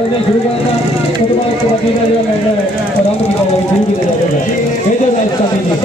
ਨੇ ਸ਼ੁਰੂ ਕਰਤਾ ਉਸ ਤੋਂ ਬਾਅਦ ਕਬੱਡੀ ਦਾ ਜਿਹੜਾ ਮੈਚ ਹੈ ਆਰੰਭ ਕੀਤਾ ਜਾਵੇ ਸ਼ੁਰੂ ਕੀਤਾ ਜਾਵੇਗਾ ਇਹ ਜੋ ਗੱਲ ਸਾਡੀ ਜੀ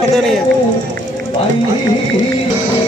ਕਿਤੇ ਨਹੀਂ ਹੈ। ਅਦਰ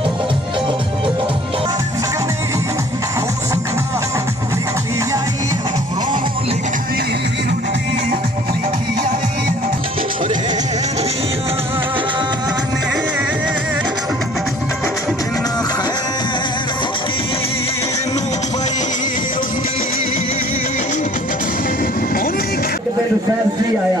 ਪਿੰਡ ਸੈਂਸੀ ਆਇਆ।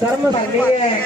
ਧਰਮ ਸਾਡੀ ਹੈ।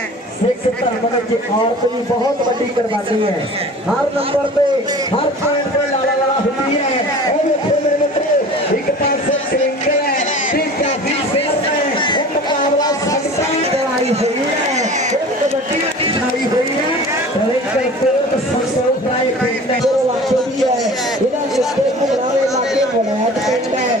ਸਿੱਖ ਧਰਮ ਵਿੱਚ ਔਰਤ ਦੀ ਬਹੁਤ ਵੱਡੀ ਕੁਰਬਾਨੀ ਹੈ। ਹਰ ਨੰਬਰ ਤੇ, ਹਰ ਪੁਆਇੰਟ ਤੇ ਲਾਲਾ ਲਾਲਾ ਹੁੰਦੀ ਹੈ। ਉਹ ਵੇਖੋ ਮੇਰੇ ਮਿੱਤਰੋ, ਇੱਕ ਪਾਸੇ ਕ੍ਰਿੰਕਲ ਹੈ ਤੇ ਕਾਫੀ ਫੇਰ ਹੈ। ਇਹ ਮੁਕਾਬਲਾ ਸਖਤਾਂ ਲੜਾਈ ਹੋਈ ਹੈ। ਇਹ ਕਬੱਡੀ ਦੀ ਛਾਈ ਹੋਈ ਹੈ। ਪਰ ਇੱਕ ਕੋਟ ਸੰਤੋਖ ਰਾਏ ਪਿੰਡ ਹੈ। ਜੋ ਵਾਚੋ ਵੀ ਹੈ, ਇਹਨਾਂ ਦੇ ਉੱਤੇ ਘੁਮਰਾਵੇ ਲਾਗੇ ਮੋਲਾਟ ਪਿੰਡ ਹੈ।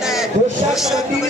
ਦੋਸ਼ਾ ਕਬੱਡੀ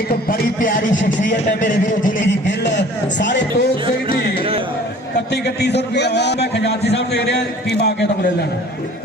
ਇੱਕ ਬੜੀ ਪਿਆਰੀ ਸ਼ਖਸੀਅਤ ਹੈ ਮੇਰੇ ਵੀਰ ਜ਼ਿਲ੍ਹੇ ਦੀ ਦਿਲ ਸਾਰੇ ਤੋਪ ਸਿੰਘ ਜੀ 31 3100 ਰੁਪਏ ਆਇਆ ਮੈਂ ਖਜ਼ਾਨਚੀ ਸਾਹਿਬ ਦੇ ਰਿਹਾ ਟੀਮ ਆ ਕੇ ਤਾਂ ਲੈ ਲੈਣ?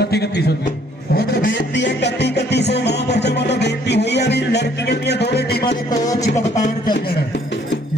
31 3100 ਰੁਪਏ। ਹੁਣ ਬੇਨਤੀ ਹੈ 31 3100 ਮਹਾਂਪੁਰਸ਼ਾਂ ਵੱਲੋਂ ਬੇਨਤੀ ਹੋਈ ਹੈ ਵੀ ਲੜਕੀਆਂ ਦੀਆਂ ਦੋਵੇਂ ਟੀਮਾਂ ਦੇ ਕੋਚ ਕਪਤਾਨ ਚੱਲ ਜਾਣ।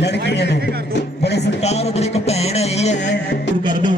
ਲੜਕੀਆਂ ਦੇ। ਬੜੇ ਸਤਿਕਾਰ ਉਧਰ ਇੱਕ ਭੈਣ ਆਈ ਹੈ ਸ਼ੁਰੂ ਕਰ ਦੋ।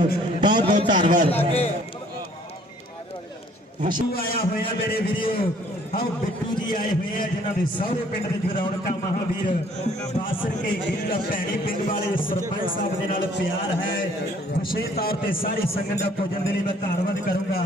ਬਹੁਤ ਬਹੁਤ ਧੰਨਵਾਦ। ਵਿਸ਼ੂ ਆਇਆ ਹੋਇਆ ਮੇਰੇ ਵੀਰੋ। ਆਓ ਆਏ ਹੋਏ ਆ, ਜਿਨ੍ਹਾਂ ਦੇ ਸਹੁਰੇ ਪਿੰਡ ਦੇ ਜਗਰੌਣਕਾ ਮਹਾਵੀਰ ਬਾਸਰ ਕੇ ਗਿੱਲ ਭੈਣੀ ਪਿੰਡ ਵਾਲੇ ਸਰਪੰਚ ਸਾਹਿਬ ਦੇ ਨਾਲ ਪਿਆਰ ਹੈ। ਵਿਸ਼ੇਸ਼ ਤੌਰ ਤੇ ਸਾਰੀ ਸੰਗਤ ਦਾ ਭੋਜਨ ਦੇ ਲਈ ਮੈਂ ਧੰਨਵਾਦ ਕਰੂੰਗਾ।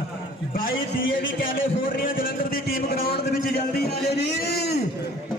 ਬਾਈ ਦੀਏ ਵੀ ਕੈਲੀਫੋਰਨੀਆ ਜਲੰਧਰ ਦੀ ਟੀਮ ਗਰਾਊਂਡ ਦੇ ਵਿੱਚ ਜਲਦੀ ਆ ਜੇ ਜੀ।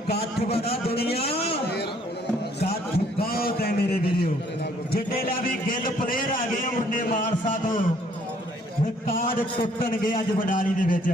ਕੱਠ ਬੜਾ ਦੁਨੀਆ ਕੱਠ ਬਹੁਤ ਹੈ ਮੇਰੇ ਵੀਰੋ। ਜਿੱਡੇ ਲਾ ਵੀ ਗਿੱਲ ਪਲੇਅਰ ਆ ਗਏ ਆ ਮੁੰਡੇ ਮਾਨਸਾ ਤੋਂ ਰਿਕਾਰਡ ਟੁੱਟਣਗੇ ਅੱਜ ਵਡਾਲੀ ਦੇ ਵਿੱਚ।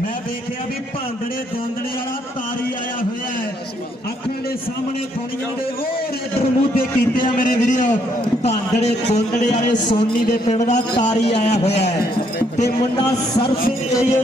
ਮੈਂ ਵੇਖਿਆ ਵੀ ਭਾਂਦੜੇ ਦੋਂਦੜੇ ਵਾਲਾ ਤਾਰੀ ਆਇਆ ਹੋਇਆ ਹੈ। ਅੱਖਾਂ ਦੇ ਸਾਹਮਣੇ ਦੁਨੀਆ ਦੇ ਉਹ ਰੈਡਰ ਮੂੰਹ ਕੀਤੇ ਆ ਮੇਰੇ ਵੀਰੋ। ਭਾਂਦੜੇ ਦੋਂਦੜੇ ਵਾਲੇ ਸੋਨੀ ਦੇ ਪਿੰਡ ਦਾ ਤਾਰੀ ਆਇਆ ਹੋਇਆ ਹੈ। ਤੇ ਮੁੰਡਾ ਸਰਸੇ ਏਰੀਏ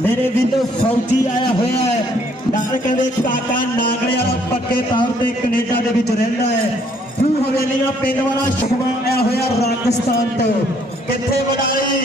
ਮੇਰੇ ਵੀਰੋ ਫੌਜੀ ਆਇਆ ਹੋਇਆ ਹੈ। ਡਾਕਟਰ ਕਹਿੰਦੇ ਕਾਕਾ ਨਾਗਲੇ ਵਾਲਾ ਪੱਕੇ ਤੌਰ ਤੇ ਕੈਨੇਡਾ ਦੇ ਵਿੱਚ ਰਹਿੰਦਾ ਹੈ। ਤੂੰ ਹਵੇਲੀਆਂ ਪਿੰਡ ਵਾਲਾ ਸ਼ੁਭਾ ਆਇਆ ਹੋਇਆ ਰਾਜਸਥਾਨ ਤੋਂ। ਕਿੱਥੇ ਵਡਾਈ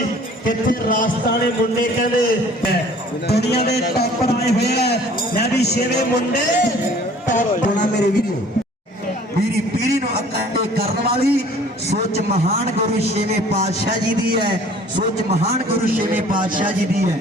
ਕਿੱਥੇ ਰਾਜਸਥਾਨੀ ਮੁੰਡੇ ਕਹਿੰਦੇ ਦੁਨੀਆ ਦੇ ਟੌਪਰ ਆਏ ਹੋਏ ਆ। ਮੈਂ ਵੀ ਛੇਵੇਂ ਮੁੰਡੇ। ਟੌਪ ਹੋਣਾ ਮੇਰੇ ਵੀਰੋ। ਮੇਰੀ ਪੀੜੀ ਨੂੰ ਅਕੰਡੇ ਕਰਨ ਵਾਲੀ ਸੋਚ ਮਹਾਨ ਗੁਰੂ ਛੇਵੇਂ ਪਾਤਸ਼ਾਹ ਜੀ ਦੀ ਹੈ। ਸੋਚ ਮਹਾਨ ਗੁਰੂ ਛੇਵੇਂ ਪਾਤਸ਼ਾਹ ਜੀ ਦੀ ਹੈ।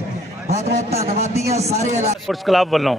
ਬਹੁਤ ਬਹੁਤ ਧੰਨਵਾਦੀਆਂ ਸਾਰੇ ਇਲਾਕੇ ਸਪੋਰਟਸ ਕਲੱਬ ਵੱਲੋਂ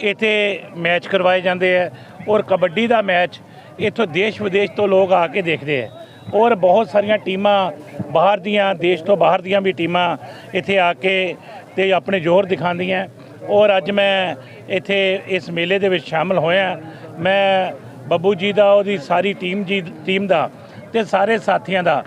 ਇੱਥੇ ਮੈਚ ਕਰਵਾਏ ਜਾਂਦੇ ਹੈ ਔਰ ਕਬੱਡੀ ਦਾ ਮੈਚ ਇੱਥੋਂ ਦੇਸ਼ ਵਿਦੇਸ਼ ਤੋਂ ਲੋਕ ਆ ਕੇ ਦੇਖਦੇ ਹੈ ਔਰ ਬਹੁਤ ਸਾਰੀਆਂ ਟੀਮਾਂ ਬਾਹਰ ਦੀਆਂ, ਦੇਸ਼ ਤੋਂ ਬਾਹਰ ਦੀਆਂ ਵੀ ਟੀਮਾਂ ਇੱਥੇ ਆ ਕੇ ਤੇ ਆਪਣੇ ਜ਼ੋਰ ਦਿਖਾਉਂਦੀਆਂ। ਔਰ ਅੱਜ ਮੈਂ ਇੱਥੇ ਇਸ ਮੇਲੇ ਦੇ ਵਿੱਚ ਸ਼ਾਮਲ ਹੋਇਆ। ਮੈਂ ਬੱਬੂ ਜੀ ਦਾ, ਉਹਦੀ ਸਾਰੀ ਟੀਮ ਜੀ, ਟੀਮ ਦਾ ਤੇ ਸਾਰੇ ਸਾਥੀਆਂ ਦਾ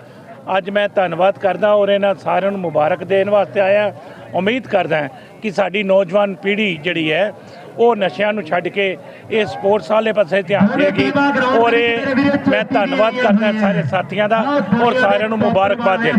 ਅੱਜ ਮੈਂ ਧੰਨਵਾਦ ਕਰਦਾ ਔਰ ਇਹਨਾਂ ਸਾਰਿਆਂ ਨੂੰ ਮੁਬਾਰਕ ਦੇਣ ਵਾਸਤੇ ਆਇਆ। ਉਮੀਦ ਕਰਦਾ ਕਿ ਸਾਡੀ ਨੌਜਵਾਨ ਪੀੜ੍ਹੀ ਜਿਹੜੀ ਹੈ ਉਹ ਨਸ਼ਿਆਂ ਨੂੰ ਛੱਡ ਕੇ ਇਹ ਸਪੋਰਟਸ ਵਾਲੇ ਪਾਸੇ ਧਿਆਨ ਦੇਗੀ ਔਰ ਇਹ ਮੈਂ ਧੰਨਵਾਦ ਕਰਦਾ ਸਾਰੇ ਸਾਥੀਆਂ ਦਾ ਔਰ ਸਾਰਿਆਂ ਨੂੰ ਮੁਬਾਰਕਬਾਦ ਦੇ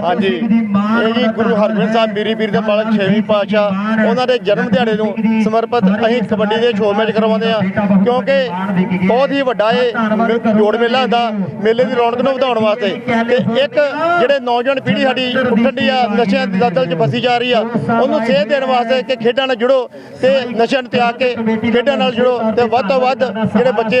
ਹਾਂਜੀ, ਇਹ ਜੀ ਗੁਰੂ ਹਰਗੋਬਿੰਦ ਸਾਹਿਬ, ਮੀਰੀ ਪੀਰ ਦੇ ਮਾਲਕ ਛੇਵੀਂ ਪਾਤਸ਼ਾਹ, ਉਹਨਾਂ ਦੇ ਜਨਮ ਦਿਹਾੜੇ ਨੂੰ ਸਮਰਪਿਤ ਅਸੀਂ ਕਬੱਡੀ ਦੇ ਛੋੜ ਮੈਚ ਕਰਵਾਉਂਦੇ ਆ ਕਿਉਂਕਿ ਬਹੁਤ ਹੀ ਵੱਡਾ ਇਹ ਮੇ- ਜੋੜ ਮੇਲਾ ਹੁੰਦਾ, ਮੇਲੇ ਦੀ ਰੌਣਕ ਨੂੰ ਵਧਾਉਣ ਵਾਸਤੇ। ਤੇ ਇੱਕ ਜਿਹੜੇ ਨੌਜਵਾਨ ਪੀੜ੍ਹੀ ਸਾਡੀ ਉੱਠਣ ਦੀ ਆ, ਨਸ਼ਿਆਂ ਦੀ ਦਲਦਲ 'ਚ ਫਸੀ ਜਾ ਰਹੀ ਆ, ਉਹਨੂੰ ਸੇਧ ਦੇਣ ਵਾਸਤੇ ਕਿ ਖੇਡਾਂ ਨਾਲ ਜੁੜੋ ਤੇ ਨਸ਼ਿਆਂ ਨੂੰ ਤਿਆਗ ਕੇ ਖੇਡਾਂ ਨਾਲ ਜੁੜੋ ਤੇ ਵੱਧ ਤੋਂ ਵੱਧ ਜਿਹੜੇ ਬੱਚੇ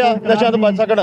ਆ ਨਸ਼ਿਆਂ ਤੋਂ ਬਚ ਸਕਣ।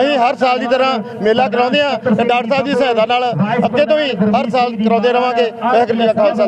ਅਸੀਂ ਹਰ ਸਾਲ ਦੀ ਤਰ੍ਹਾਂ ਮੇਲਾ ਕਰਾਉਂਦੇ ਆ ਤੇ ਡਾਕਟਰ ਸਾਹਿਬ ਦੀ ਸਹਾਇਤਾ ਨਾਲ ਅੱਗੇ ਤੋਂ ਵੀ ਹਰ ਸਾਲ ਕਰਾਉਂਦੇ ਰਵਾਂਗੇ। ਵਾਹਿਗੁਰੂ ਜੀ ਕਾ ਖਾਲਸਾ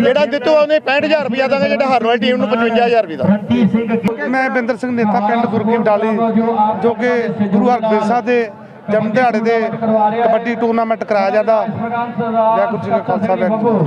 ਜਿਹੜਾ ਦਿੱਤੋ ਉਹਨੇ 65000 ਰੁਪਇਆ ਦਾਂਗੇ, ਜਿਹੜਾ ਹਾਰਨ ਵਾਲੀ ਟੀਮ ਨੂੰ 55000 ਰੁਪਏ ਦਾ ਮੈਂ ਬਿੰਦਰ ਸਿੰਘ ਨੇਤਾ ਪਿੰਡ ਗੁਰਕੀ ਡਾਲੀ, ਜੋ ਕਿ ਗੁਰੂ ਹਰਗੋਬਿੰਦ ਸਾਹਿਬ ਦੇ ਜਨਮ ਦਿਹਾੜੇ ਦੇ ਕਬੱਡੀ ਟੂਰਨਾਮੈਂਟ ਕਰਾਇਆ ਜਾਂਦਾ। ਵਾਹਿਗੁਰੂ ਜੀ ਕਾ ਖਾਲਸਾ, ਵਾਹਿਗੁਰੂ